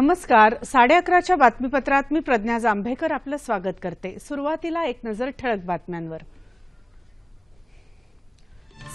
नमस्कार. साडे अकराच्या बातमीपत्रात मी प्रज्ञा जांभेकर आपलं स्वागत करते. सुरुवातीला एक नजर ठळक बातम्यांवर.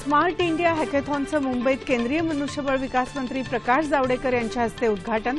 स्मार्ट इंडिया हॅकेथॉनचं मुंबईत केंद्रीय मनुष्यबळ विकास मंत्री प्रकाश जावडेकर यांच्या हस्ते उद्घाटन.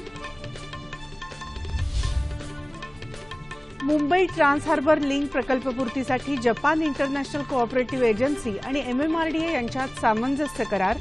मुंबई ट्रान्स हार्बर लिंक प्रकल्पपूर्तीसाठी जपान इंटरनॅशनल कोऑपरेटिव्ह एजन्सी आणि एमएमआरडीए यांच्यात सामंजस्य करार.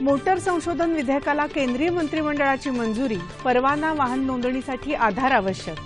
मोटर संशोधन विधेयकाला केंद्रीय मंत्रिमंडळाची मंजुरी परवाना वाहन नोंदणीसाठी आधार आवश्यक.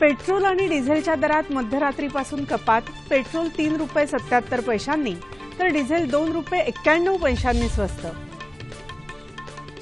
पेट्रोल आणि डिझेलच्या दरात मध्यरात्रीपासून कपात पेट्रोल तीन रुपये सत्याहत्तर पैशांनी तर डिझेल दोन रुपये एक्क्याण्णव पैशांनी स्वस्त.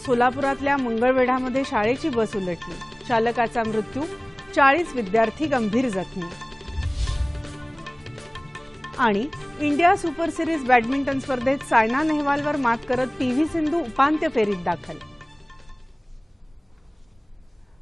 सोलापुरातल्या मंगळवेढामध्ये शाळेची बस उलटली. चालकाचा मृत्यू चाळीस विद्यार्थी गंभीर जखमी. आणि इंडिया सुपर सिरीज बॅडमिंटन स्पर्धेत सायना नेहवालवर मात करत पी व्ही सिंधू उपांत्य फेरीत दाखल.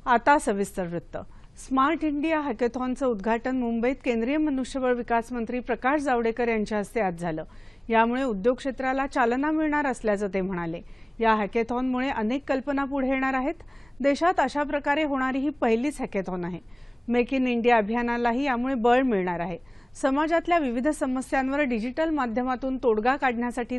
आता सविस्तर वृत्त. स्मार्ट इंडिया हॅकेथॉनचं उद्घाटन मुंबईत केंद्रीय मनुष्यबळ विकास मंत्री प्रकाश जावडेकर यांच्या हस्ते आज झालं. यामुळे उद्योग क्षेत्राला चालना मिळणार असल्याचं ते म्हणाले. या हॅकेथॉनमुळे अनेक कल्पना पुढे येणार आहेत. देशात अशा प्रकारे होणारी ही पहिलीच हॅकेथॉन आहे. मेक इन इंडिया अभियानालाही यामुळे बळ मिळणार आहे. समाजातल्या विविध समस्यांवर डिजिटल माध्यमातून तोडगा काढण्यासाठी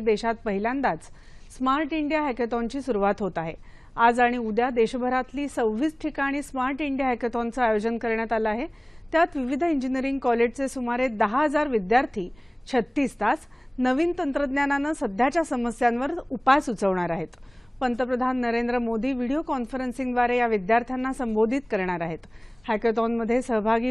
देशात पहिल्यांदाच स्मार्ट इंडिया हॅकेथॉनची सुरुवात होत आहे. आज आणि उद्या देशभरातली सव्वीस ठिकाणी स्मार्ट इंडिया हॅकेथॉनचं आयोजन करण्यात आलं आहे. त्यात विविध इंजिनिअरिंग कॉलेजचे सुमारे दहा हजार विद्यार्थी छत्तीस तास नवीन तंत्रज्ञानानं सध्याच्या समस्यांवर उपाय सुचवणार आहेत. पंतप्रधान नरेंद्र मोदी व्हिडिओ कॉन्फरन्सिंगद्वारे या विद्यार्थ्यांना संबोधित करणार आहेत. हॅकेथॉनमध्ये सहभागी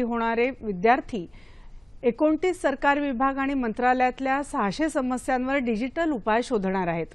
होणारे विद्यार्थी एकोणतीस सरकार विभाग आणि मंत्रालयातल्या सहाशे समस्यांवर डिजिटल उपाय शोधणार आहेत.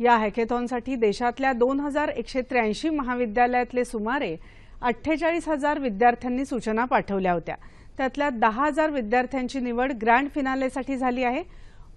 या हॅकेथॉनसाठी देशातल्या दोन हजार एकशे त्र्याऐंशी महाविद्यालयातले सुमारे अठ्ठेचाळीस हजार विद्यार्थ्यांनी सूचना पाठवल्या होत्या. त्यातल्या दहा हजार विद्यार्थ्यांची निवड ग्रँड फिनालेसाठी झाली आहे.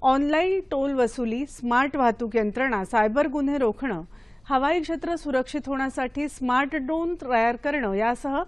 ऑनलाईन टोल वसुली स्मार्ट वाहतूक यंत्रणा सायबर गुन्हे रोखणं हवाई क्षेत्र सुरक्षित होण्यासाठी स्मार्ट ड्रोन तयार करणं यासह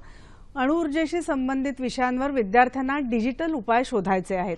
अणुऊर्जेशी संबंधित विषयांवर विद्यार्थ्यांना डिजिटल उपाय शोधायचे आहेत.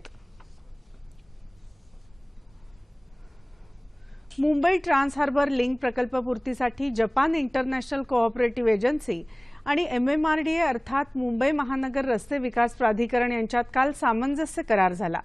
मुंबई ट्रान्स हार्बर लिंक प्रकल्पपूर्तीसाठी जपान इंटरनॅशनल कोऑपरेटिव्ह एजन्सी आणि एमएमआरडीए अर्थात मुंबई महानगर रस्ते विकास प्राधिकरण यांच्यात काल सामंजस्य करार झाला.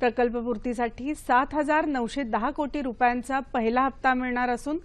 प्रकल्पपूर्तीसाठी सात हजार नऊशे दहा कोटी रुपयांचा पहिला हप्ता मिळणार असून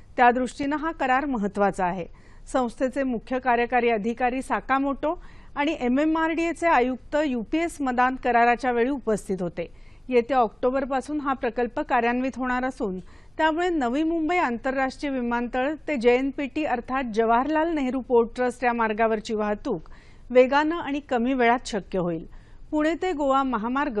त्यादृष्टीनं हा करार महत्त्वाचा आहे. संस्थेचे मुख्य कार्यकारी अधिकारी साकामोटो आणि एमएमआरडीएचे आयुक्त यूपीएस मदान कराराच्या वेळी उपस्थित होते. येत्या ऑक्टोबरपासून हा प्रकल्प कार्यान्वित होणार असून त्यामुळे नवी मुंबई आंतरराष्ट्रीय विमानतळ ते जेएनपीटी अर्थात जवाहरलाल नेहरू पोर्ट ट्रस्ट या मार्गावरची वाहतूक वेगानं आणि कमी वेळात शक्य होईल. पुणे ते गोवा महामार्ग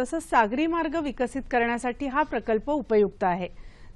तसंच सागरी मार्ग विकसित करण्यासाठी हा प्रकल्प उपयुक्त आहे.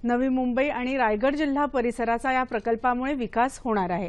नवी मुंबई आणि रायगड जिल्हा परिसराचा या प्रकल्पामुळे विकास होणार आहे.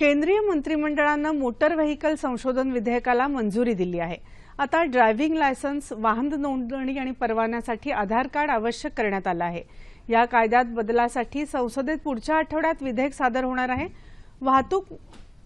केंद्रीय मंत्रिमंडळानं मोटर व्हेकल संशोधन विधेयकाला मंजुरी दिली आहे. आता ड्रायव्हिंग लायसन्स वाहन नोंदणी आणि परवान्यासाठी आधार कार्ड आवश्यक करण्यात आलं आहे. या कायद्यात बदलासाठी संसदेत पुढच्या आठवड्यात विधेयक सादर होणार आहे. वाहतूक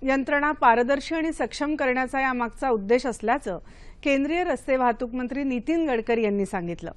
यंत्रणा पारदर्शी आणि सक्षम करण्याचा यामागचा उद्देश असल्याचं केंद्रीय रस्ते वाहतूक मंत्री नितीन गडकरी यांनी सांगितलं.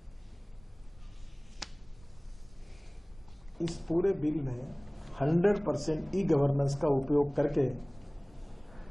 इस पूरे बिल में 100 परसेंट ई गवर्नेंस का उपयोग करके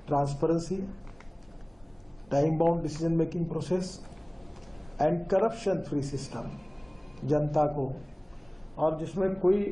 transparency time bound decision making process and corruption free system जनता को। और जिसमें कोई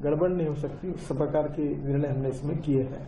गड़बड़ नहीं हो सकती, उस प्रकार के निर्णय हमने इसमें किए हैं।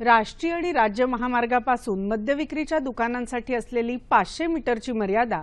राष्ट्रीय आणि राज्य महामार्गापासून मद्यविक्रीच्या दुकानांसाठी असलेली पाचशे मीटरची मर्यादा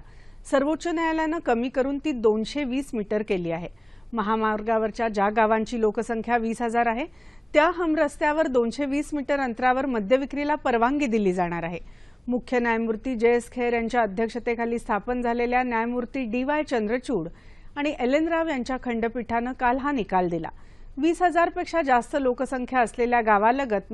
सर्वोच्च न्यायालयानं कमी करून ती दोनशे वीस मीटर केली आहे. महामार्गावरच्या ज्या गावांची लोकसंख्या वीस हजार आहे त्या हम रस्त्यावर दोनशे वीस मीटर अंतरावर मद्यविक्रीला परवानगी दिली जाणार आहे. मुख्य न्यायमूर्ती जे एस खेर यांच्या अध्यक्षतेखाली स्थापन झालेल्या न्यायमूर्ती डी वाय चंद्रचूड आणि एल एन राव यांच्या खंडपीठानं काल हा निकाल दिला. वीस हजारपेक्षा जास्त लोकसंख्या असलेल्या गावालगत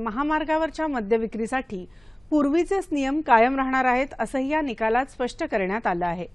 महामार्गावरच्या मद्यविक्रीसाठी पूर्वीचेच नियम कायम राहणार आहेत असंही या निकालात स्पष्ट करण्यात आलं आहे.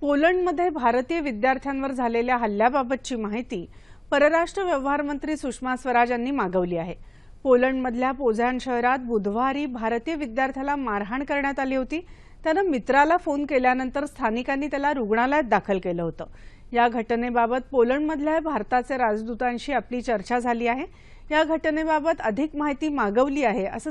पोलंडमध्ये भारतीय विद्यार्थ्यांवर झालेल्या हल्ल्याबाबतची माहिती परराष्ट्र व्यवहार मंत्री सुषमा स्वराज यांनी मागवली आहे. पोलंडमधल्या पोझॅन शहरात बुधवारी भारतीय विद्यार्थ्याला मारहाण करण्यात आली होती. त्यानं मित्राला फोन केल्यानंतर स्थानिकांनी त्याला रुग्णालयात दाखल केलं होतं. या घटनेबाबत पोलंडमधल्या भारताचे राजदूतांशी आपली चर्चा झाली आहे. या घटनेबाबत अधिक माहिती मागवली आहे असं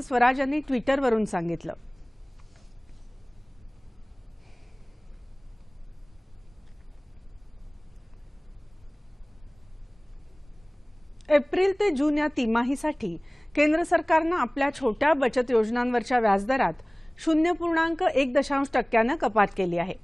स्वराज यांनी ट्विटरवरून सांगितलं. एप्रिल ते जून या तिमाहीसाठी केंद्र सरकारनं आपल्या छोट्या बचत योजनांवरच्या व्याजदरात शून्य पूर्णांक एक दशांश टक्क्यानं कपात केली आहे.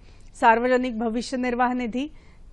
सार्वजनिक भविष्य निर्वाह निधी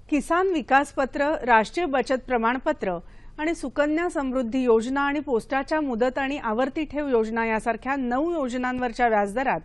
किसान विकास पत्र राष्ट्रीय बचत प्रमाणपत्र आणि सुकन्या समृद्धी योजना आणि पोस्टाच्या मुदत आणि आवर्ती ठेव योजना यासारख्या नऊ योजनांवरच्या व्याजदरात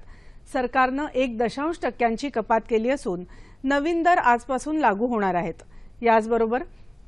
सरकारनं एक दशांश टक्क्यांची कपात केली असून नवीन दर आजपासून लागू होणार आहेत. याचबरोबर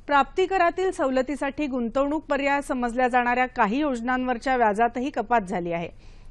प्राप्तिकरातील सवलतीसाठी गुंतवणूक पर्याय समजल्या जाणाऱ्या काही योजनांवरच्या व्याजातही कपात झाली आहे.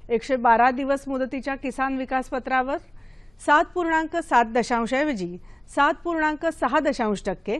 एकशे बारा दिवस मुदतीच्या किसान विकास पत्रावर सात पूर्णांक सात दशांशऐवजी सात पूर्णांक सहा दशांश टक्के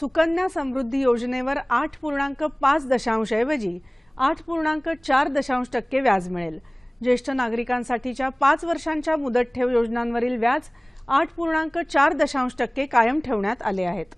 सुकन्या समृद्धी योजनेवर आठ पूर्णांक पाच दशांशऐवजी आठ पूर्णांक चार दशांश टक्के व्याज मिळेल. ज्येष्ठ नागरिकांसाठीच्या पाच वर्षांच्या मुदत ठेव योजनांवरील व्याज आठ पूर्णांक चार दशांश टक्के कायम ठेवण्यात आले आहेत.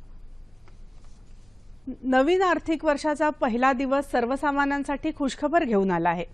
नवीन आर्थिक वर्षाचा पहिला दिवस सर्वसामान्यांसाठी खुशखबर घेऊन आला आहे.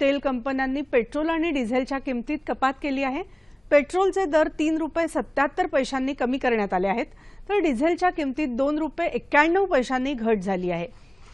तेल कंपन्यांनी पेट्रोल आणि डिझेलच्या किमतीत कपात केली आहे. पेट्रोलचे दर तीन रुपये सत्याहत्तर पैशांनी कमी करण्यात आले आहेत. तर डिझेलच्या किमतीत दोन रुपये एक्क्याण्णव पैशांनी घट झाली आहे.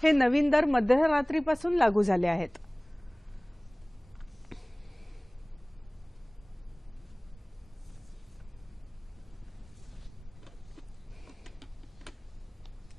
हे नवीन दर मध्यरात्रीपासून लागू झाले आहेत.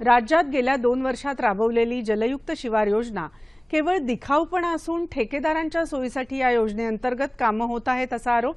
राज्यात गेल्या दोन वर्षात राबवलेली जलयुक्त शिवार योजना केवळ दिखाऊपणा असून ठेकेदारांच्या सोयीसाठी या योजनेअंतर्गत कामं होत आहेत असा आरोप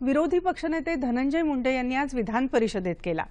विरोधी पक्षनेते धनंजय मुंडे यांनी आज विधान परिषदेत केला.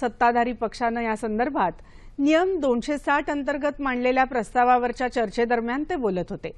सत्ताधारी पक्षानं या संदर्भात नियम दोनशे साठ अंतर्गत मांडलेल्या प्रस्तावावरच्या चर्चेदरम्यान ते बोलत होते.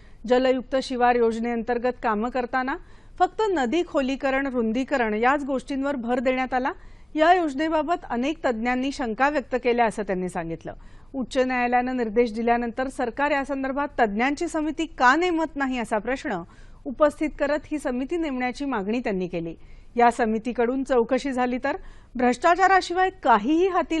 जलयुक्त शिवार योजनेअंतर्गत कामं करताना फक्त नदी खोलीकरण रुंदीकरण याच गोष्टींवर भर देण्यात आला. या योजनेबाबत अनेक तज्ज्ञांनी शंका व्यक्त केल्या असं त्यांनी सांगितलं. उच्च न्यायालयानं निर्देश दिल्यानंतर सरकार यासंदर्भात तज्ज्ञांची समिती का नेमत नाही असा प्रश्न उपस्थित करत ही समिती नेमण्याची मागणी त्यांनी केली. या समितीकडून चौकशी झाली तर भ्रष्टाचाराशिवाय काहीही हाती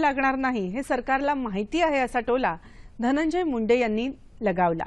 लागणार नाही हे सरकारला माहिती आहे असा टोला धनंजय मुंडे यांनी लगावला.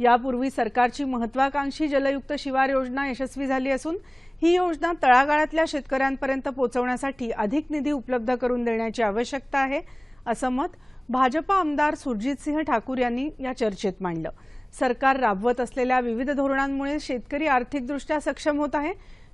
यापूर्वी सरकारची महत्वाकांक्षी जलयुक्त शिवार योजना यशस्वी झाली असून ही योजना तळागाळातल्या शेतकऱ्यांपर्यंत पोहोचवण्यासाठी अधिक निधी उपलब्ध करून देण्याची आवश्यकता आहे असं मत भाजपा आमदार सुरजितसिंह ठाकूर यांनी या चर्चेत मांडलं. सरकार राबवत असलेल्या विविध धोरणांमुळे शेतकरी आर्थिकदृष्ट्या सक्षम होत आहे.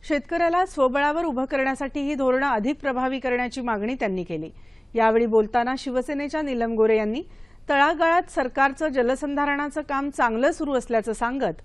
शेतकऱ्याला स्वबळावर उभं करण्यासाठी ही धोरणं अधिक प्रभावी करण्याची मागणी त्यांनी केली. यावेळी बोलताना शिवसेनेच्या नीलम गोरे यांनी तळागाळात सरकारचं जलसंधारणाचं काम चांगलं सुरू असल्याचं सांगत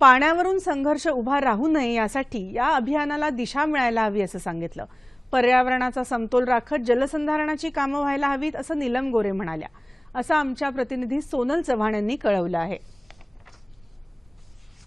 पाण्यावरून संघर्ष उभा राहू नये यासाठी या अभियानाला दिशा मिळायला हवी असं सांगितलं. पर्यावरणाचा समतोल राखत जलसंधारणाची कामं व्हायला हवीत असं नीलम गोरे म्हणाल्या. असं आमच्या प्रतिनिधी सोनल चव्हाण यांनी कळवलं आहे.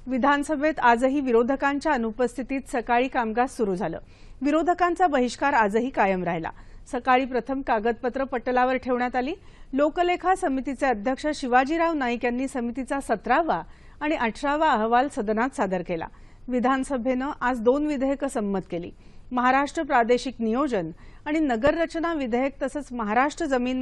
विधानसभेत आजही विरोधकांच्या अनुपस्थितीत सकाळी कामकाज सुरू झालं. विरोधकांचा बहिष्कार आजही कायम राहिला. सकाळी प्रथम कागदपत्र पटलावर ठेवण्यात आली. लोकलेखा समितीचे अध्यक्ष शिवाजीराव नाईक यांनी समितीचा सतरावा आणि अठरावा अहवाल सदनात सादर केला. विधानसभेनं आज दोन विधेयकं संमत केली. महाराष्ट्र प्रादेशिक नियोजन आणि नगररचना विधेयक तसंच महाराष्ट्र जमीन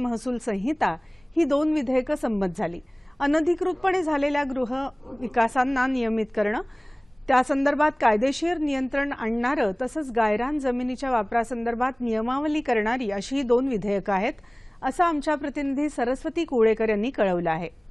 महसूल संहिता ही दोन विधेयकं संमत झाली. अनधिकृतपणे झालेल्या गृह विकासांना नियमित करणं त्यासंदर्भात कायदेशीर नियंत्रण आणणारं तसंच गायरान जमिनीच्या वापरासंदर्भात नियमावली करणारी अशी ही दोन विधेयकं आहेत असं आमच्या प्रतिनिधी सरस्वती कुळेकर यांनी कळवलं आहे.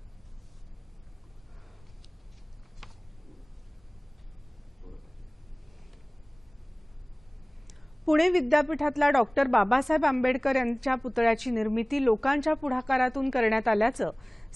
पुणे विद्यापीठातला डॉक्टर बाबासाहेब आंबेडकर यांच्या पुतळ्याची निर्मिती लोकांच्या पुढाकारातून करण्यात आल्याचं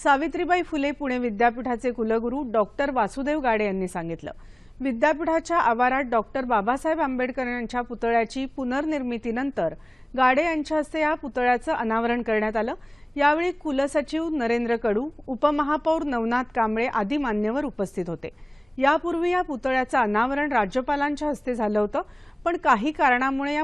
सावित्रीबाई फुले पुणे विद्यापीठाचे कुलगुरू डॉक्टर वासुदेव गाडे यांनी सांगितलं. विद्यापीठाच्या आवारात डॉक्टर बाबासाहेब आंबेडकर यांच्या पुतळ्याची पुनर्निर्मितीनंतर गाडे यांच्या हस्ते या पुतळ्याचं अनावरण करण्यात आलं. यावेळी कुलसचिव नरेंद्र कडू उपमहापौर नवनाथ कांबळे आदी मान्यवर उपस्थित होते. यापूर्वी या पुतळ्याचं अनावरण राज्यपालांच्या हस्ते झालं होतं. पण काही कारणामुळे या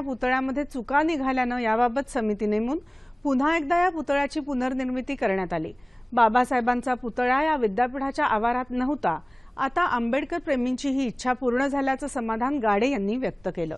पुतळ्यामध्ये चुका निघाल्यानं याबाबत समिती नेमून पुन्हा एकदा या पुतळ्याची पुनर्निर्मिती करण्यात आली. बाबासाहेबांचा पुतळा या विद्यापीठाच्या आवारात नव्हता. आता आंबेडकर प्रेमींची ही इच्छा पूर्ण झाल्याचं समाधान गाडे यांनी व्यक्त केलं.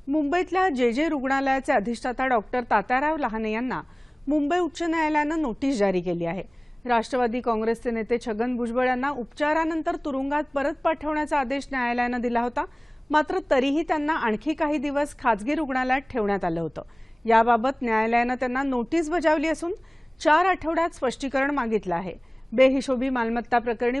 मुंबईतल्या जे जे रुग्णालयाचे अधिष्ठाता डॉक्टर तात्याराव लहाने यांना मुंबई उच्च न्यायालयानं नोटीस जारी केली आहे. राष्ट्रवादी काँग्रेसचे नेते छगन भुजबळ यांना उपचारानंतर तुरुंगात परत पाठवण्याचा आदेश न्यायालयानं दिला होता. मात्र तरीही त्यांना आणखी काही दिवस खासगी रुग्णालयात ठेवण्यात आलं होतं. याबाबत न्यायालयानं त्यांना नोटीस बजावली असून चार आठवड्यात स्पष्टीकरण मागितलं आहे. बेहिशोबी मालमत्ता प्रकरणी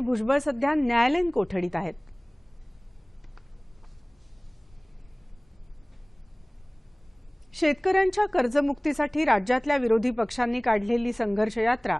भुजबळ सध्या न्यायालयीन कोठडीत आहेत. शेतकऱ्यांच्या कर्जमुक्तीसाठी राज्यातल्या विरोधी पक्षांनी काढलेली संघर्ष यात्रा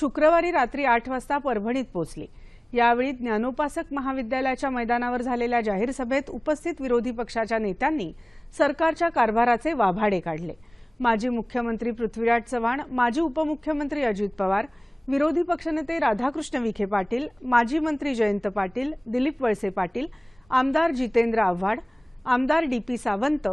शुक्रवारी रात्री आठ वाजता परभणीत पोहोचली. यावेळी ज्ञानोपासक महाविद्यालयाच्या मैदानावर झालेल्या जाहीर सभेत उपस्थित विरोधी पक्षाच्या नेत्यांनी सरकारच्या कारभाराचे वाभाडे काढले. माजी मुख्यमंत्री पृथ्वीराज चव्हाण माजी उपमुख्यमंत्री अजित पवार विरोधी पक्षनेते राधाकृष्ण विखे पाटील माजी मंत्री जयंत पाटील दिलीप वळसे पाटील आमदार जितेंद्र आव्हाड आमदार डी पी सावंत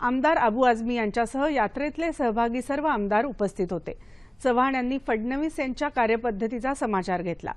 आमदार अबू आझमी यांच्यासह यात्रेतले सहभागी सर्व आमदार उपस्थित होते. चव्हाण यांनी फडणवीस यांच्या कार्यपद्धतीचा समाचार घेतला.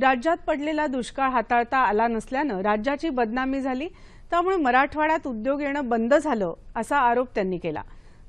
राज्यात पडलेला दुष्काळ हाताळता आला नसल्यानं राज्याची बदनामी झाली त्यामुळे मराठवाड्यात उद्योग येणं बंद झालं असा आरोप त्यांनी केला.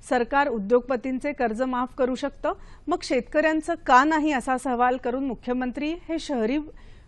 सरकार उद्योगपतींचे कर्ज माफ करू शकतं मग शेतकऱ्यांचं का नाही असा सवाल करून मुख्यमंत्री हे शहरी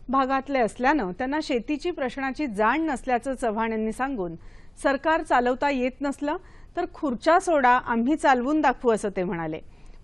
भागातले असल्यानं त्यांना शेतीची प्रश्नाची जाण नसल्याचं चव्हाण यांनी सांगून सरकार चालवता येत नसलं तर खुर्च्या सोडा आम्ही चालवून दाखवू असं ते म्हणाले.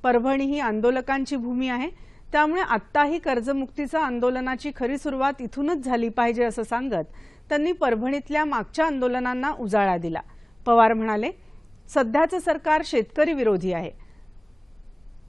परभणी ही आंदोलकांची भूमी आहे. त्यामुळे आत्ताही कर्जमुक्तीचा आंदोलनाची खरी सुरुवात इथूनच झाली पाहिजे असं सांगत त्यांनी परभणीतल्या मागच्या आंदोलनांना उजाळा दिला. पवार म्हणाले सध्याचं सरकार शेतकरी विरोधी आहे.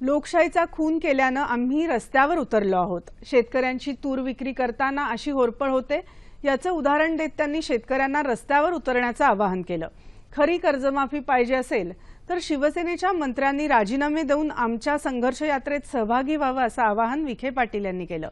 लोकशाहीचा खून केल्यानं आम्ही रस्त्यावर उतरलो आहोत. शेतकऱ्यांची तूर विक्री करताना अशी होरपळ होते याचं उदाहरण देत त्यांनी शेतकऱ्यांना रस्त्यावर उतरण्याचं आवाहन केलं. खरी कर्जमाफी पाहिजे असेल तर शिवसेनेच्या मंत्र्यांनी राजीनामे देऊन आमच्या संघर्ष यात्रेत सहभागी व्हावं असं आवाहन विखे पाटील यांनी केलं.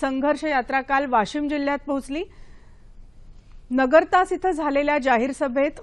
संघर्ष यात्रा काल वाशिम जिल्ह्यात पोहोचली. नगरतास इथं झालेल्या जाहीर सभेत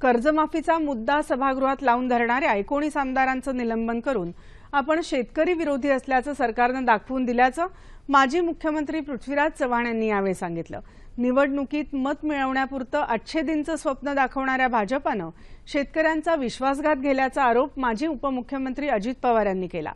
कर्जमाफीचा मुद्दा सभागृहात लावून धरणाऱ्या एकोणीस आमदारांचं निलंबन करून आपण शेतकरी विरोधी असल्याचं सरकारनं दाखवून दिल्याचं माजी मुख्यमंत्री पृथ्वीराज चव्हाण यांनी यावेळी सांगितलं. निवडणुकीत मत मिळवण्यापुरतं अच्छेदींचं स्वप्न दाखवणाऱ्या भाजपानं शेतकऱ्यांचा विश्वासघात गेल्याचा आरोप माजी उपमुख्यमंत्री अजित पवार यांनी केला.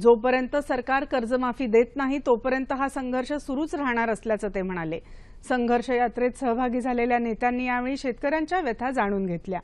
जोपर्यंत सरकार कर्जमाफी देत नाही तोपर्यंत हा संघर्ष सुरूच राहणार असल्याचं ते म्हणाले. संघर्ष यात्रेत सहभागी झालेल्या नेत्यांनी यावेळी शेतकऱ्यांच्या व्यथा जाणून घेतल्या.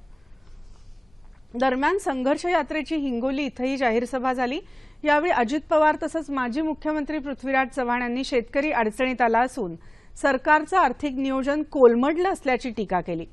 दरम्यान संघर्ष यात्रेची हिंगोली इथंही जाहीर सभा झाली. यावेळी अजित पवार तसंच माजी मुख्यमंत्री पृथ्वीराज चव्हाण यांनी शेतकरी अडचणीत आला असून सरकारचं आर्थिक नियोजन कोलमडलं असल्याची टीका केली.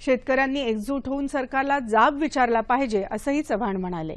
शेतकऱ्यांनी एकजूट होऊन सरकारला जाब विचारला पाहिजे असंही चव्हाण म्हणाले.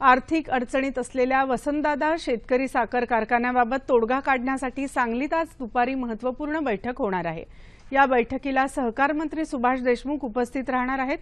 आर्थिक अडचणीत असलेल्या वसंतदादा शेतकरी साखर कारखान्याबाबत तोडगा काढण्यासाठी सांगलीत आज दुपारी महत्त्वपूर्ण बैठक होणार आहे. या बैठकीला सहकार मंत्री सुभाष देशमुख उपस्थित राहणार आहेत.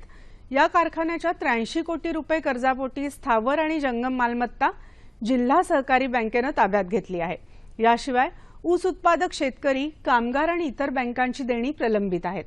या कारखान्याच्या त्र्याऐंशी कोटी रुपये कर्जापोटी स्थावर आणि जंगम मालमत्ता जिल्हा सहकारी बँकेनं ताब्यात घेतली आहे. याशिवाय ऊस उत्पादक शेतकरी कामगार आणि इतर बँकांची देणी प्रलंबित आहेत.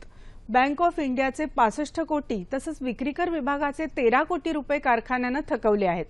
बँक ऑफ इंडियाचे पासष्ट कोटी तसंच विक्रीकर विभागाचे तेरा कोटी रुपये कारखान्यानं थकवले आहेत.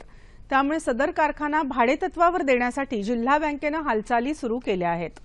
त्यामुळे सदर कारखाना भाडेतत्वावर देण्यासाठी जिल्हा बँकेनं हालचाली सुरू केल्या आहेत.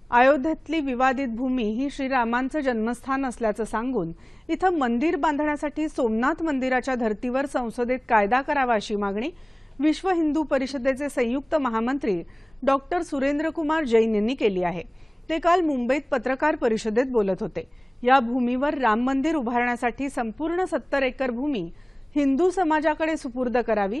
अयोध्येतली विवादित भूमी ही श्रीरामांचं जन्मस्थान असल्याचं सांगून इथं मंदिर बांधण्यासाठी सोमनाथ मंदिराच्या धर्तीवर संसदेत कायदा करावा अशी मागणी विश्व हिंदू परिषदेचे संयुक्त महामंत्री डॉक्टर सुरेंद्रकुमार जैन यांनी केली आहे. ते काल मुंबईत पत्रकार परिषदेत बोलत होते. या भूमीवर राम मंदिर उभारण्यासाठी संपूर्ण सत्तर एकर भूमी हिंदू समाजाकडे सुपूर्द करावी.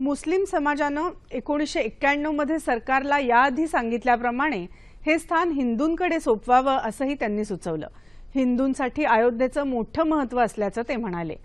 मुस्लिम समाजानं एकोणीसशे एक्क्याण्णवमध्ये सरकारला याआधी सांगितल्याप्रमाणे हे स्थान हिंदूंकडे सोपवावं असंही त्यांनी सुचवलं. हिंदूंसाठी अयोध्येचं मोठं महत्त्व असल्याचं ते म्हणाले.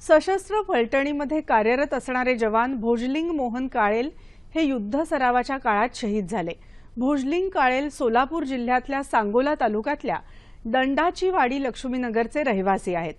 सशस्त्र फलटणीमध्ये कार्यरत असणारे जवान भोजलिंग मोहन काळेल हे युद्ध सरावाच्या काळात शहीद झाले. भोजलिंग काळेल सोलापूर जिल्ह्यातल्या सांगोला तालुक्यातल्या दंडाची वाडी लक्ष्मीनगरचे रहिवासी आहेत.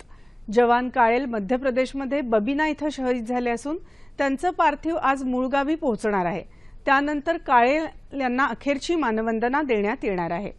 जवान काळेल मध्य प्रदेशमध्ये बबिना इथं शहीद झाले असून त्यांचं पार्थिव आज मुळगावी पोहोचणार आहे. त्यानंतर काळे यांना अखेरची मानवंदना देण्यात येणार आहे.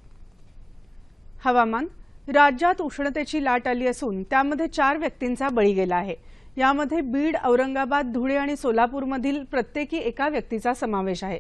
हवामान राज्यात उष्णतेची लाट आली असून त्यामध्ये चार व्यक्तींचा बळी गेला आहे. यामध्ये बीड औरंगाबाद धुळे आणि सोलापूरमधील प्रत्येकी एका व्यक्तीचा समावेश आहे.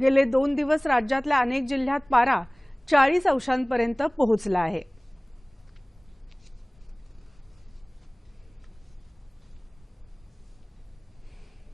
गेले दोन दिवस राज्यातल्या अनेक जिल्ह्यात पारा चाळीस अंशांपर्यंत पोहोचला आहे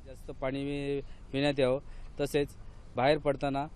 जास्त पाणी पिण्यात यावं. तसेच बाहेर पडताना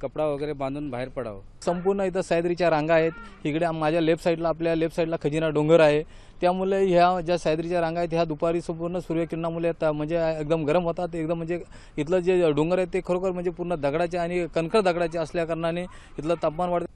कपडा वगैरे बांधून बाहेर पडावं. संपूर्ण इथं सह्याद्रीच्या रांगा आहेत. इकडे माझ्या लेफ्ट साईडला आपल्या लेफ्ट साईडला खजिना डोंगर आहे. त्यामुळे ह्या ज्या सह्याद्रीच्या रांगा आहेत ह्या दुपारी संपूर्ण सूर्यकिरणामुळे येतात म्हणजे एकदम गरम होतात. एकदम म्हणजे इथलं जे डोंगर आहे ते खरोखर म्हणजे पूर्ण दगडाचे आणि कणखर दगडाचे असल्या कारणाने इथलं तापमान वाढतं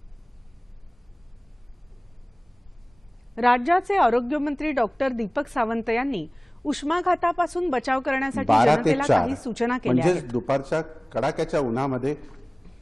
राज्याचे आरोग्यमंत्री डॉक्टर दीपक सावंत यांनी उष्माघातापासून बचाव करण्यासाठी जनतेला काही सूचना केल्या आहेत. दुपारच्या कडाक्याच्या उन्हामध्ये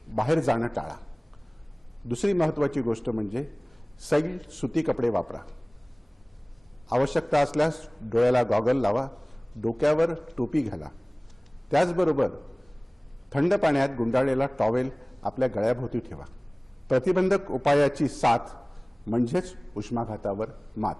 बाहेर जाणं टाळा. दुसरी महत्वाची गोष्ट म्हणजे सैल सुती कपडे वापरा. आवश्यकता असल्यास डोळ्याला गॉगल लावा डोक्यावर टोपी घाला. त्याचबरोबर थंड पाण्यात गुंडाळलेला टॉवेल आपल्या गळ्याभोवती ठेवा. प्रतिबंधक उपायाची साथ म्हणजेच उष्माघातावर मात.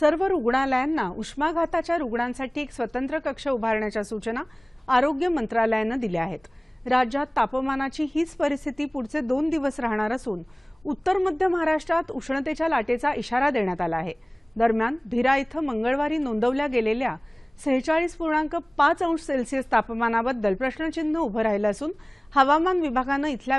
सर्व रुग्णालयांना उष्माघाताच्या रुग्णांसाठी एक स्वतंत्र कक्ष उभारण्याच्या सूचना आरोग्य मंत्रालयानं दिल्या आहेत. राज्यात तापमानाची हीच परिस्थिती पुढचे दोन दिवस राहणार असून उत्तर मध्य महाराष्ट्रात उष्णतेच्या लाटेचा इशारा देण्यात आला आहे. दरम्यान भिरा इथं मंगळवारी नोंदवल्या गेलेल्या सेहेचाळीस पूर्णांक पाच अंश सेल्सिअस तापमानाबद्दल प्रश्नचिन्ह उभं राहिलं असून हवामान विभागानं इथल्या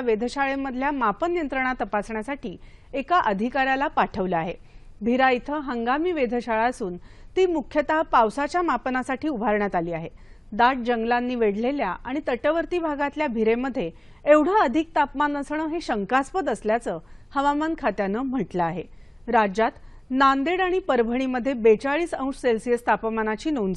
वेधशाळेमधल्या मापन यंत्रणा तपासण्यासाठी एका अधिकाऱ्याला पाठवलं आहे. भिरा इथं हंगामी वेधशाळा असून ती मुख्यतः पावसाच्या मापनासाठी उभारण्यात आली आहे. दाट जंगलांनी वेढलेल्या आणि तटवर्ती भागातल्या भिरेमध्ये एवढं अधिक तापमान असणं हे शंकास्पद असल्याचं हवामान खात्यानं म्हटलं आहे. राज्यात नांदेड आणि परभणीमध्ये बेचाळीस अंश सेल्सिअस तापमानाची नोंद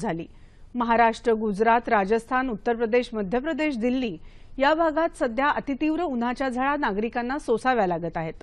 झाली. महाराष्ट्र गुजरात राजस्थान उत्तर प्रदेश मध्य प्रदेश दिल्ली या भागात सध्या अतितीव्र उन्हाच्या झळा नागरिकांना सोसाव्या लागत आहेत.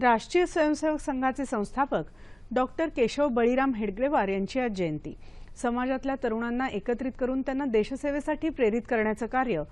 राष्ट्रीय स्वयंसेवक संघाचे संस्थापक डॉक्टर केशव बळीराम हेडगेवार यांची आज जयंती. समाजातल्या तरुणांना एकत्रित करून त्यांना देशसेवेसाठी प्रेरित करण्याचं कार्य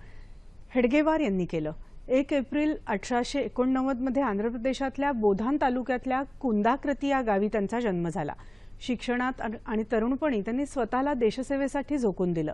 हेडगेवार यांनी केलं. एक एप्रिल अठराशे एकोणनव्वदमध्ये आंध्र प्रदेशातल्या बोधान तालुक्यातल्या कुंदाकृती या गावी त्यांचा जन्म झाला. शिक्षणात आणि- आणि तरुणपणी त्यांनी स्वतःला देशसेवेसाठी झोकून दिलं.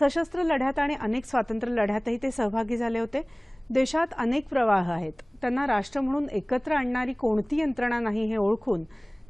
सशस्त्र लढ्यात आणि अनेक स्वातंत्र्य लढ्यातही ते सहभागी झाले होते. देशात अनेक प्रवाह आहेत. त्यांना राष्ट्र म्हणून एकत्र आणणारी कोणती यंत्रणा नाही हे ओळखून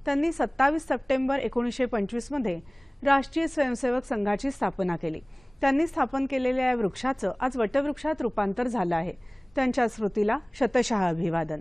त्यांनी सत्तावीस सप्टेंबर एकोणीसशे पंचवीसमध्ये राष्ट्रीय स्वयंसेवक संघाची स्थापना केली. त्यांनी स्थापन केलेल्या या वृक्षाचं आज वटवृक्षात रूपांतर झालं आहे. त्यांच्या स्मृतीला शतशः अभिवादन.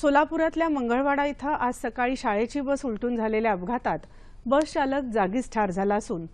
सोलापुरातल्या मंगळवाडा इथं आज सकाळी शाळेची बस उलटून झालेल्या अपघातात बस चालक जागीच ठार झाला असून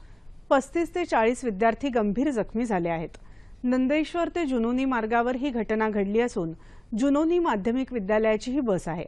पस्तीस ते चाळीस विद्यार्थी गंभीर जखमी झाले आहेत. नंदेश्वर ते जुनोनी मार्गावर ही घटना घडली असून जुनोनी माध्यमिक विद्यालयाची ही बस आहे.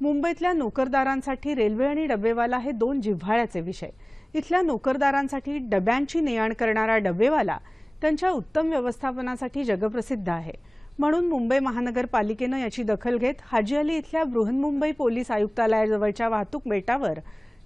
मुंबईतल्या नोकरदारांसाठी रेल्वे आणि डबेवाला हे दोन जिव्हाळ्याचे विषय. इथल्या नोकरदारांसाठी डब्यांची ने-आण करणारा डबेवाला त्यांच्या उत्तम व्यवस्थापनासाठी जगप्रसिद्ध आहे. म्हणून मुंबई महानगरपालिकेनं याची दखल घेत हाजी अली इथल्या बृहन्मुंबई पोलीस आयुक्तालयाजवळच्या वाहतूक बेटावर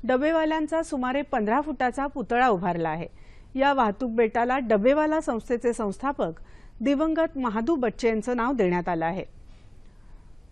डबेवाल्यांचा सुमारे पंधरा फुटाचा पुतळा उभारला आहे. या वाहतूक बेटाला डबेवाला संस्थेचे संस्थापक दिवंगत महादू बच्चे यांचं नाव देण्यात आलं आहे.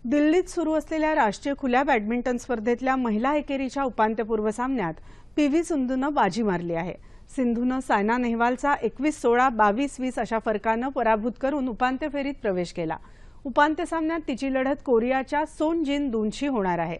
दिल्लीत सुरू असलेल्या राष्ट्रीय खुल्या बॅडमिंटन स्पर्धेतल्या महिला एकेरीच्या उपांत्यपूर्व सामन्यात पी व्ही सिंधूनं बाजी मारली आहे. सिंधूनं सायना नेहवालचा एकवीस सोळा बावीस वीस अशा फरकानं पराभूत करून उपांत्य फेरीत प्रवेश केला. उपांत्य सामन्यात तिची लढत कोरियाच्या सोन जिन दूनशी होणार आहे.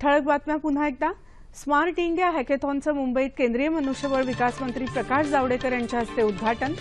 ठळक बातम्या पुन्हा एकदा. स्मार्ट इंडिया हॅकेथॉनचं मुंबईत केंद्रीय मनुष्यबळ विकास मंत्री प्रकाश जावडेकर यांच्या हस्ते उद्घाटन.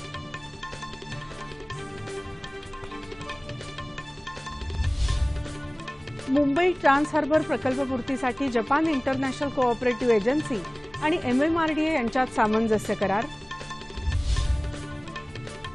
मुंबई ट्रान्स हार्बर प्रकल्पपूर्तीसाठी जपान इंटरनॅशनल कोऑपरेटिव्ह एजन्सी आणि एमएमआरडीए यांच्यात सामंजस्य करार.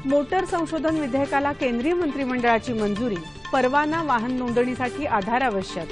मोटर संशोधन विधेयकाला केंद्रीय मंत्रिमंडळाची मंजुरी परवाना वाहन नोंदणीसाठी आधार आवश्यक.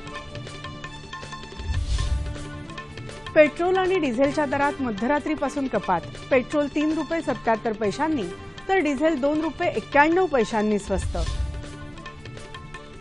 पेट्रोल आणि डिझेलच्या दरात मध्यरात्रीपासून कपात. पेट्रोल तीन रुपये सत्याहत्तर पैशांनी तर डिझेल दोन रुपये एक्क्याण्णव पैशांनी स्वस्त.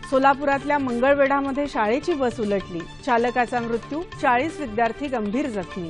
सोलापुरातल्या मंगळवेढामध्ये शाळेची बस उलटली. चालकाचा मृत्यू चाळीस विद्यार्थी गंभीर जखमी.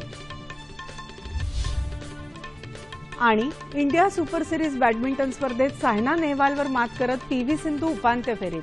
आणि इंडिया सुपर सिरीज बॅडमिंटन स्पर्धेत सायना नेहवालवर मात करत पी व्ही सिंधू उपांत्य फेरीत.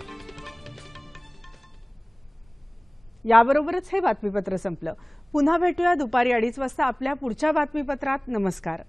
याबरोबरच हे बातमीपत्र संपलं. पुन्हा भेटूया दुपारी अडीच वाजता आपल्या पुढच्या बातमीपत्रात. नमस्कार.